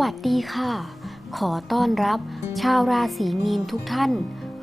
วัสดีค่ะ ขอต้อนรับชาวราศีมีนทุกท่าน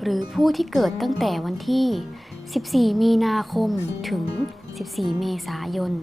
หรือผู้ที่เกิดตั้งแต่วันที่ 14 มีนาคมถึง 14 เมษายน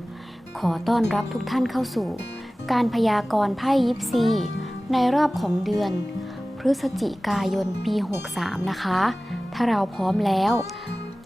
ขอต้อนรับทุกท่านเข้าสู่ การพยากรณ์ไพ่ยิปซี ในรอบของเดือน พฤศจิกายนปี 63 นะคะ ถ้าเราพร้อมแล้ว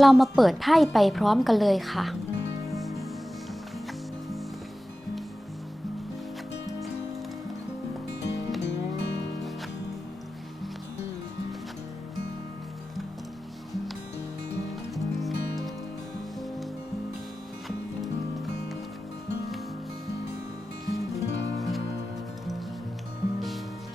เรามาเปิดไพ่ไปพร้อมกันเลยค่ะ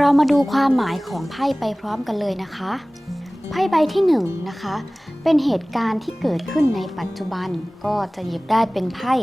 เรามาดูความหมายของไพ่ไปพร้อมกันเลยนะคะ ไพ่ใบที่1นงนะคะ เป็นเหตุการณ์ที่เกิดขึ้นในปัจจุบันก็จะหยิบได้เป็นไพ่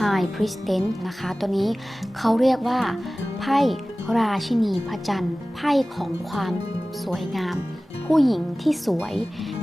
High Priestess นะคะ ตัวนี้เขาเรียกว่าไพ่ราชินีพระจันทร์ ไพ่ของความสวยงาม ผู้หญิงที่สวย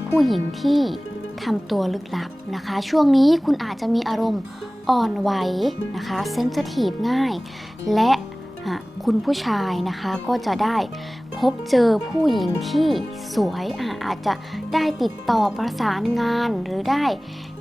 ผู้หญิงที่ทำตัวลึกลับนะคะ ช่วงนี้คุณอาจจะมีอารมณ์อ่อนไหวนะคะเซน i ทีฟง่าย และ คุณผู้ชายนะคะก็จะได้พบเจอผู้หญิงที่สวยอะอาจจะได้ติดต่อประสานงานหรือได้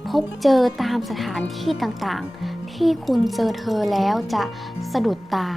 พบเจอตามสถานที่ต่างๆ ที่คุณเจอเธอแล้วจะสะดุดตา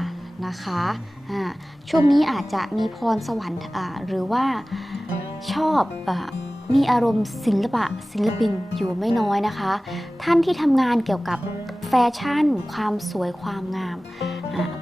นะคะอ่าช่วงนี้อาจจะมีพรสวรรค์หรือว่าชอบอมีอารมณ์ศิลปะศิลปินอยู่ไม่น้อยนะคะ ท่านที่ทำงานเกี่ยวกับแฟชั่น ความสวยความงาม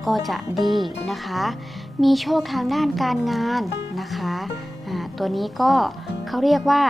ก็จะดีนะคะ มีโชคทางด้านการงานนะคะตัวนี้ก็เขาเรียกว่า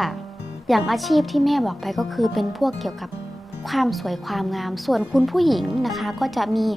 อย่างอาชีพที่แม่บอกไปก็คือเป็นพวกเกี่ยวกับความสวยความงาม ส่วนคุณผู้หญิงนะคะก็จะมี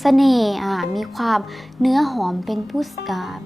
เสน่ห์มีความเนื้อหอมเป็นผู้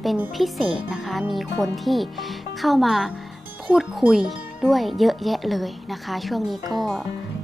เป็นพิเศษนะคะ มีคนที่เข้ามาพูดคุยด้วยเยอะแยะเลยนะคะ ช่วงนี้ก็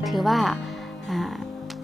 ถือว่า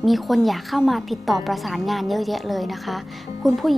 มีคนอยากเข้ามาติดต่อประสานงานเยอะแยะเลยนะคะ คุณผู้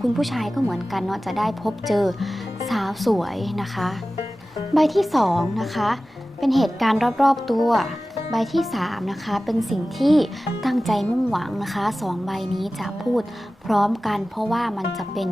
คุณผู้ชายก็เหมือนกันเนาะจะได้พบเจอสาวสวยนะคะ ใบที่2นะคะเป็นเหตุการณ์รอบๆตัว ใบที่3นะคะเป็นสิ่งที่ตั้งใจมุ่งหวังนะคะสองใบนี้จะพูดพร้อมกันเพราะว่ามันจะเป็น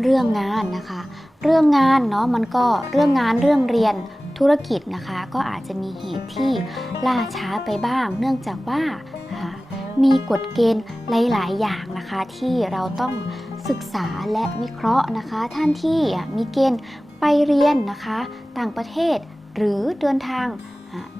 เรื่องงานนะคะ เรื่องงานเนาะมันก็เรื่องงานเรื่องเรียนธุรกิจนะคะ ก็อาจจะมีเหตุที่ล่าช้าไปบ้าง เนื่องจากว่า มีกฎเกณฑ์หลาย ๆ อย่างนะคะ ที่เราต้องศึกษาและวิเคราะห์นะคะ ท่านที่มีเกณฑ์ไปเรียนนะคะ ต่างประเทศหรือเดินทาง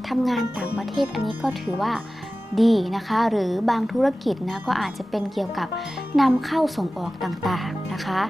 ทำงานต่างประเทศอันนี้ก็ถือว่า ดีนะคะ หรือบางธุรกิจนะก็อาจจะเป็นเกี่ยวกับนำเข้าส่งออกต่างๆนะคะ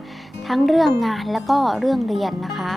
ทั้งเรื่องงานแล้วก็เรื่องเรียนนะคะ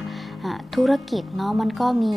ธุรกิจเนาะมันก็มี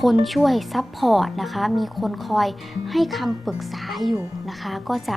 คนช่วยซัพพอร์ตนะคะ มีคนคอยให้คำปรึกษาอยู่นะคะ ก็จะ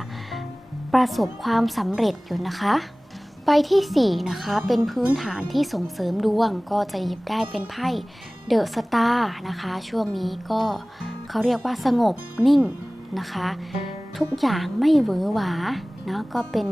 ประสบความสำเร็จอยู่นะคะใบทีสี่4นะคะเป็นพื้นฐานที่ส่งเสริมดวงก็จะหยิบได้เป็นไพ่เดอะสตาร์นะคะ ช่วงนี้ก็เขาเรียกว่าสงบนิ่ง นะคะ ทุกอย่างไม่หวือหวาเนาะก็เป็น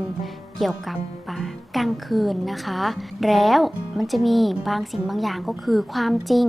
เกี่ยวกับอ่ากลางคืนนะคะ แล้วมันจะมีบางสิ่งบางอย่างก็คือความจริง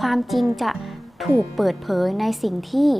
ความจริงจะถูกเปิดเผยในสิ่งที่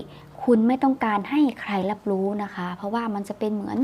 คุณไม่ต้องการให้ใครรับรู้นะคะ เพราะว่ามันจะเป็นเหมือน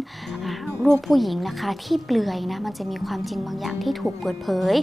อรูปผู้หญิงนะคะ ที่เปลือยนะ มันจะมีความจริงบางอย่างที่ถูกเปิดเผย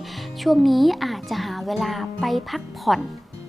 ช่วงนี้อาจจะหาเวลาไปพักผ่อน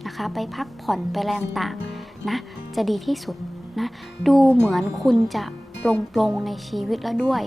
นะคะ ไปพักผ่อนไปแรงต่างๆนะ จะดีที่สุด นะดูเหมือนคุณจะปลงปลงๆในชีวิตแล้วด้วย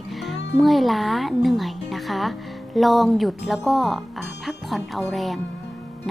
เมื่อยล้าเหนื่อยนะคะ ลองหยุดแล้วก็พักผ่อนเอาแรง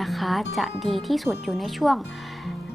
นะคะ จะดีที่สุดอยู่ในช่วง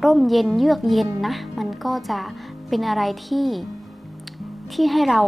ร่มเย็นเยือกเย็นนะ มันก็จะเป็นอะไรที่ที่ให้เรา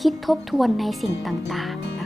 คิดทบทวนในสิ่งต่างๆ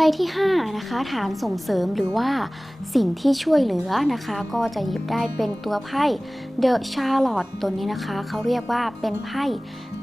ไปที่5นะคะฐานส่งเสริมหรือว่าสิ่งที่ช่วยเหลือนะคะ ก็จะหยิบได้เป็นตัวไพ่เดอะชาร์ลอตตัวนี้นะคะ เขาเรียกว่าเป็นไพ่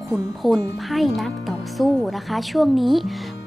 ขุนพลไพ่นักต่อสู้นะคะ ช่วงนี้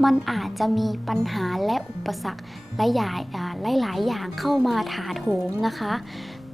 มันอาจจะมีปัญหาและอุปสรรคหลายอย่างอ่าหลายอย่างเข้ามาถาโถมนะคะ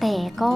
แต่ก็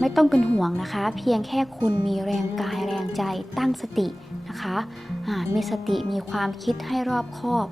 ไม่ต้องเป็นห่วงนะคะ เพียงแค่คุณมีแรงกายแรงใจตั้งสติ นะคะมีสติมีความคิดให้รอบคอบ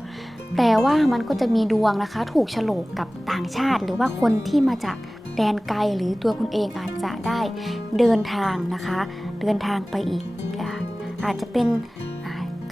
แต่ว่ามันก็จะมีดวงนะคะ ถูกโฉลกกับต่างชาติ หรือว่าคนที่มาจากแดนไกลหรือตัวคุณเองอาจจะได้เดินทางนะคะ เดินทางไปอีกอาจจะเป็น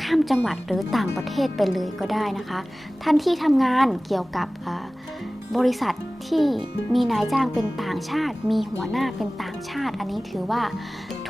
ข้ามจังหวัดหรือต่างประเทศไปเลยก็ได้นะคะ ท่านที่ทำงานเกี่ยวกับ บริษัทที่มีนายจ้างเป็นต่างชาติ มีหัวหน้าเป็นต่างชาติ อันนี้ถือว่า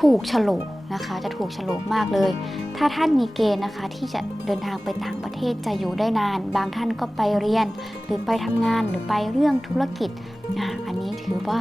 ถูกฉลกนะคะ จะถูกฉลกมากเลย ถ้าท่านมีเกณฑ์นะคะ ที่จะเดินทางไปต่างประเทศจะอยู่ได้นาน บางท่านก็ไปเรียน หรือไปทำงานหรือไปเรื่องธุรกิจอะอันนี้ถือว่า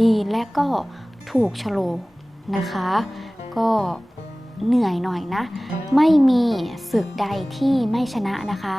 ดีและก็ถูกฉลกนะคะ ก็เหนื่อยหน่อยนะ ไม่มีศึกใดที่ไม่ชนะนะคะ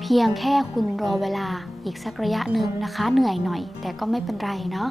เพียงแค่คุณรอเวลาอีกสักระยะหนึ่งนะคะ เหนื่อยหน่อย แต่ก็ไม่เป็นไรเนาะ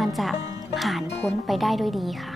มันจะผ่านพ้นไปได้ด้วยดีค่ะ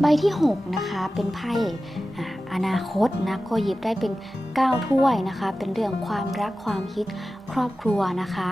ใบที่ 6 นะคะเป็นไพ่อนาคตนะก็หยิบได้เป็น 9 ถ้วยนะคะ เป็นเรื่องความรักความคิดครอบครัวนะคะ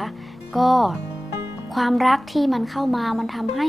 ก็ความรักที่มันเข้ามามันทำให้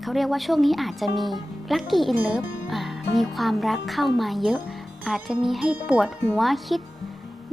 เขาเรียกว่าช่วงนี้อาจจะมี lucky in love อ่ามีความรักเข้ามาเยอะ อาจจะมีให้ปวดหัวคิด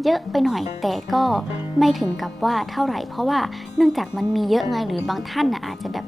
เยอะไปหน่อยแต่ก็ไม่ถึงกับว่าเท่าไหร่ เพราะว่าเนื่องจากมันมีเยอะไงหรือบางท่านนะอาจจะแบบ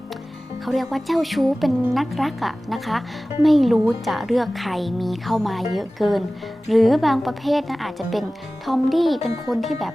เขาเรียกว่าเจ้าชู้เป็นนักรักอะนะคะ ไม่รู้จะเลือกใครมีเข้ามาเยอะเกิน หรือบางประเภทนะอาจจะเป็นทอมดี้เป็นคนที่แบบ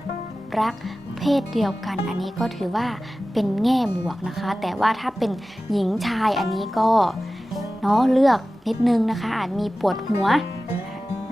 รักเพศเดียวกัน อันนี้ก็ถือว่าเป็นแง่บวกนะคะ แต่ว่าถ้าเป็นหญิงชายอันนี้ก็เนาะเลือกนิดนึงนะคะ อาจมีปวดหัว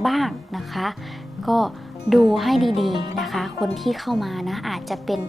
บ้างนะคะ ก็ ดูให้ดีๆนะคะ คนที่เข้ามานะอาจจะเป็น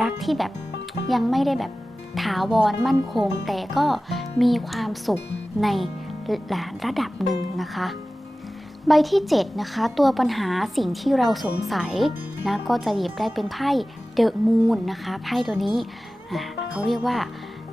รักที่แบบยังไม่ได้แบบถาวรมั่นคง แต่ก็มีความสุขในระดับหนึ่งนะคะ ใบที่ 7 นะคะ ตัวปัญหาสิ่งที่เราสงสัยนะก็จะหยิบได้เป็นไพ่เดอะมูนนะคะไพ่ตัวนี้เขาเรียกว่า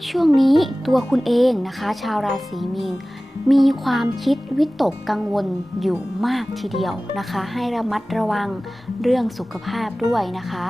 ช่วงนี้ตัวคุณเองนะคะ ชาวราศีมีนมีความคิดวิตกกังวลอยู่มากทีเดียวนะคะ ให้ระมัดระวังเรื่องสุขภาพด้วยนะคะ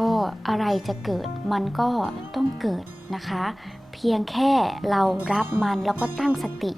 ก็อะไรจะเกิดมันก็ต้องเกิดนะคะ เพียงแค่เรารับมันแล้วก็ตั้งสติ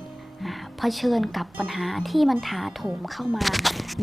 อ่าเผชิญกับปัญหาที่มันถาโถมเข้ามา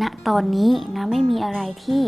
ณตอนนี้นะไม่มีอะไรที่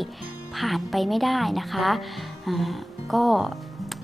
ผ่านไปไม่ได้นะคะ ก็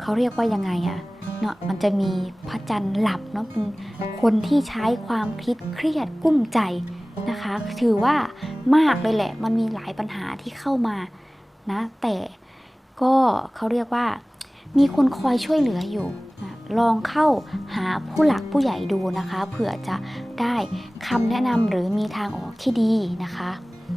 เขาเรียกว่ายังไงอะเนาะมันจะมีพระจันทร์หลับเนาะเป็นคนที่ใช้ความคิดเครียดกุ้มใจนะคะ ถือว่ามากเลยแหละ มันมีหลายปัญหาที่เข้ามานะแต่ก็เขาเรียกว่า มีคนคอยช่วยเหลืออยู่ลองเข้าหาผู้หลักผู้ใหญ่ดูนะคะเผื่อจะได้คำแนะนำหรือมีทางออกที่ดีนะคะ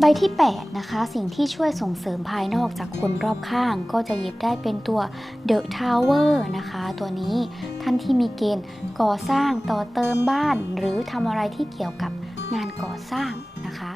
ใบที่ 8 นะคะ สิ่งที่ช่วยส่งเสริมภายนอกจากคนรอบข้าง ก็จะหยิบได้เป็นตัว The Tower นะคะ ตัวนี้ท่านที่มีเกณฑ์ก่อสร้างต่อเติมบ้าน หรือทำอะไรที่เกี่ยวกับงานก่อสร้างนะคะ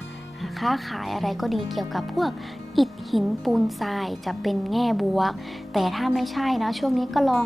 ค้าขายอะไรก็ดีเกี่ยวกับพวกอิฐหินปูนทรายจะเป็นแง่บวก แต่ถ้าไม่ใช่นะช่วงนี้ก็ลอง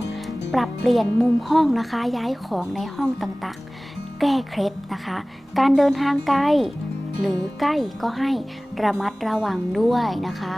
ปรับเปลี่ยนมุมห้องนะคะ ย้ายของในห้องต่างๆ แก้เคล็ดนะคะ การเดินทางไกล หรือใกล้ก็ให้ระมัดระวังด้วยนะคะ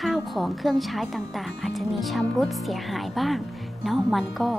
ข้าวของเครื่องใช้ต่างๆ อาจจะมีชำรุดเสียหายบ้างเนาะมันก็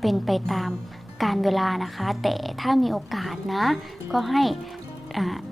เป็นไปตามการเวลานะคะ แต่ถ้ามีโอกาสนะ ก็ให้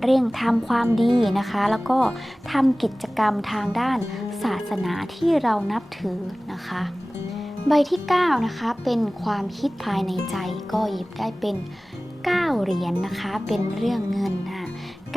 เร่งทำความดีนะคะ แล้วก็ทำกิจกรรมทางด้านศาสนาที่เรานับถือนะคะ ใบที่ 9 นะคะเป็นความคิดภายในใจก็หยิบได้เป็น 9 เหรียญนนะคะเป็นเรื่องเงินนะ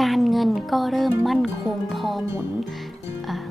การเงินก็เริ่มมั่นคงพอหมุน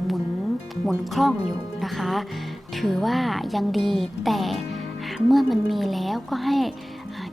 หมุนหมุนคล่องอยู่นะคะ ถือว่ายังดีแต่เมื่อมันมีแล้วก็ให้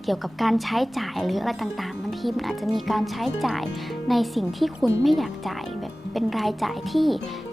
เกี่ยวกับการใช้จ่ายหรืออะไรต่างๆบางทีมันอาจจะมีการใช้จ่ายในสิ่งที่คุณไม่อยากจ่ายแบบเป็นรายจ่ายที่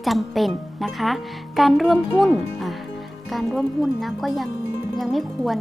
จำเป็นนะคะ การร่วมหุ้นการร่วมหุ้นนะก็ยังยังไม่ควร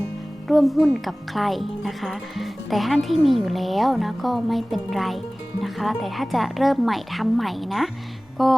ร่วมหุ้นกับใครนะคะ แต่ท่านที่มีอยู่แล้วนะก็ไม่เป็นไรนะคะ แต่ถ้าจะเริ่มใหม่ทำใหม่นะ ก็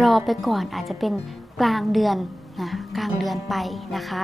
รอไปก่อนอาจจะเป็นกลางเดือนนะกลางเดือนไปนะคะ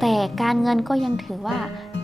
แต่การเงินก็ยังถือว่า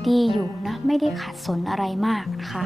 ดีอยู่นะ ไม่ได้ขัดสนอะไรมากนะคะ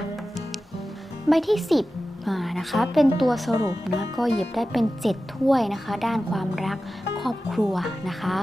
ใบที่ 10นะคะเป็นตัวสรุปนะก็หยิบได้เป็น 7 ถ้วยนะคะ ด้านความรักครอบครัวนะคะ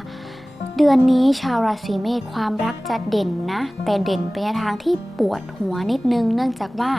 เดือนนี้ชาวราศีเมษความรักจะเด่นนะ แต่เด่นไปในทางที่ปวดหัวนิดนึง เนื่องจากว่า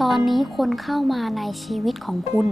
ตอนนี้คนเข้ามาในชีวิตของคุณ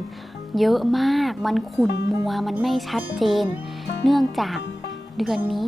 เยอะมากมันขุ่นมัวมันไม่ชัดเจน เนื่องจากเดือนนี้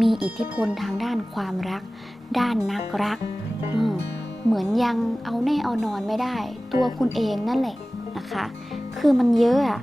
มีอิทธิพลทางด้านความรัก ด้านนักรัก เหมือนยังเอาแน่เอานอนไม่ได้ ตัวคุณเองนั่นแหละนะคะ คือมันเยอะอะ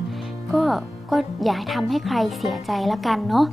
ก็ ก็อย่าทำให้ใครเสียใจละกันเนาะ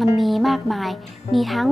มันมีมากมายมีทั้ง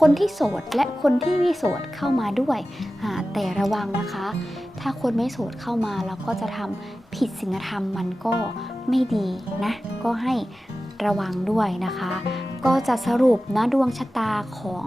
คนที่โสดและคนที่ไม่โสดเข้ามาด้วยแต่ระวังนะคะ ถ้าคนไม่โสดเข้ามาแล้วก็จะทำผิดศีลธรรมมันก็ไม่ดีนะ ก็ให้ระวังด้วยนะคะ ก็จะสรุปนะดวงชะตาของ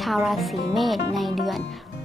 ชาวราศีเมษในเดือน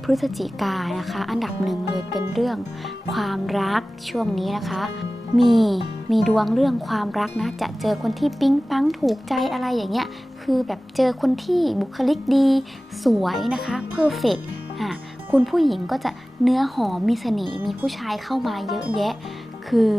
พฤศจิกานะคะ อันดับหนึ่งเลยเป็นเรื่องความรักช่วงนี้นะคะ มีมีดวงเรื่องความรักนะ จะเจอคนที่ปิ๊งปังถูกใจอะไรอย่างเงี้ยคือแบบเจอคนที่บุคลิกดี สวยนะคะเพอร์เฟกอะคุณผู้หญิงก็จะเนื้อหอมมีเสน่ห์มีผู้ชายเข้ามาเยอะแยะ คือ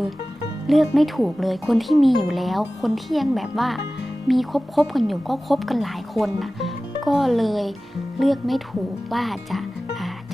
เลือกไม่ถูกเลยคนที่มีอยู่แล้ว คนที่ยังแบบว่ามีคบคบกันอยู่ก็คบกันหลายคนนะก็เลยเลือกไม่ถูกว่าจะ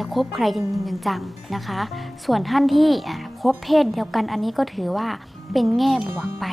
จะคบใครจริงๆจังๆนะคะ ส่วนท่านที่คบเพศเดียวกันอันนี้ก็ถือว่าเป็นแง่บวกไป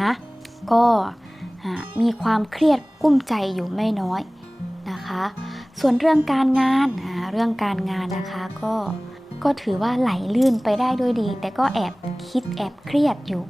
นะ ก็มีความเครียดกุ้มใจอยู่ไม่น้อยนะคะ ส่วนเรื่องการงานเรื่องการงานนะคะก็ก็ถือว่าไหลลื่นไปได้ด้วยดี แต่ก็แอบคิดแอบเครียดอยู่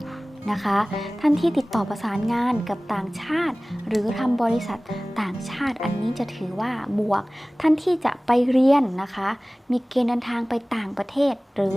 นะคะ ท่านที่ติดต่อประสานงานกับต่างชาติ หรือทำบริษัทต่างชาติอันนี้จะถือว่าบวก ท่านที่จะไปเรียนนะคะ มีเกณฑ์เดินทางไปต่างประเทศ หรือ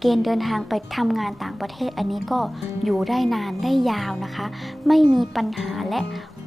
เกณฑ์เดินทางไปทำงานต่างประเทศ อันนี้ก็อยู่ได้นานได้ยาวนะคะ ไม่มีปัญหาและ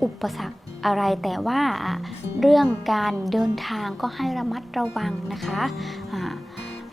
อุปสรรคอะไรแต่ว่าเรื่องการเดินทางก็ให้ระมัดระวังนะคะอ่า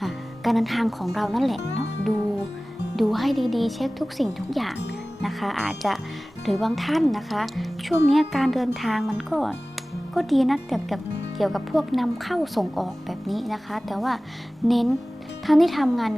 อ่าการเดินทางของเรานั่นแหละเนาะดู ดูให้ดีๆ เช็คทุกสิ่งทุกอย่างนะคะ อาจจะหรือบางท่านนะคะ ช่วงนี้การเดินทางมันก็ก็ดีนะเกี่ยวกับเกี่ยวกับพวกนำเข้าส่งออกแบบนี้นะคะ แต่ว่าเน้นท่านที่ทำงาน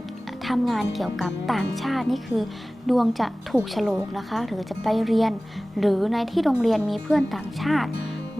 ทำงานเกี่ยวกับต่างชาตินี่คือ ดวงจะถูกฉลกนะคะ หรือจะไปเรียน หรือในที่โรงเรียนมีเพื่อนต่างชาติ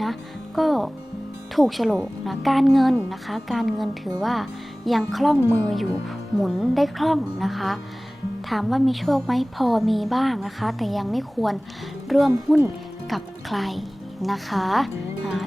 นะก็ถูกฉลกนะการเงินนะคะ การเงินถือว่ายังคล่องมืออยู่หมุนได้คล่องนะคะ ถามว่ามีโชคไหมพอมีบ้างนะคะ แต่ยังไม่ควรร่วมหุ้นกับใครนะคะ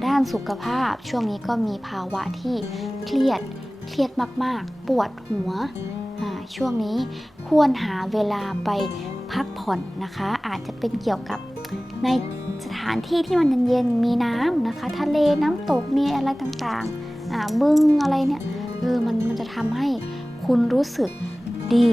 ด้านสุขภาพช่วงนี้ก็มีภาวะที่เครียดเครียดมากๆ ปวดหัวช่วงนี้ควรหาเวลาไปพักผ่อนนะคะ อาจจะเป็นเกี่ยวกับในสถานที่ที่มันเย็นๆมีน้ำนะคะ ทะเลน้ำตกมีอะไรต่างๆบึงอะไรเนี่ยเออมันมันจะทำให้คุณรู้สึกดี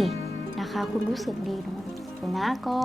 คะคุณรู้สึกดีเนอะเดี๋ยวนะก็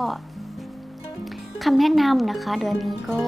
คำแนะนำนะคะ เดือนนี้ก็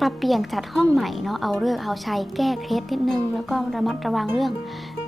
ปรับเปลี่ยนจัดห้องใหม่เนาะเอาเรื่องเอาชัยแก้เคล็ดนิดนึง แล้วก็ระมัดระวังเรื่อง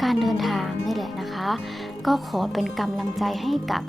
การเดินทางนี่แหละนะคะ ก็ขอเป็นกำลังใจให้กับ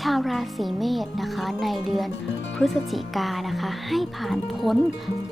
ชาวราศีเมษนะคะ ในเดือนพฤศจิกานะคะ ให้ผ่านพ้น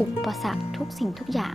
อุปสรรคทุกสิ่งทุกอย่าง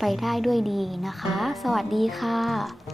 ไปได้ด้วยดีนะคะ สวัสดีค่ะ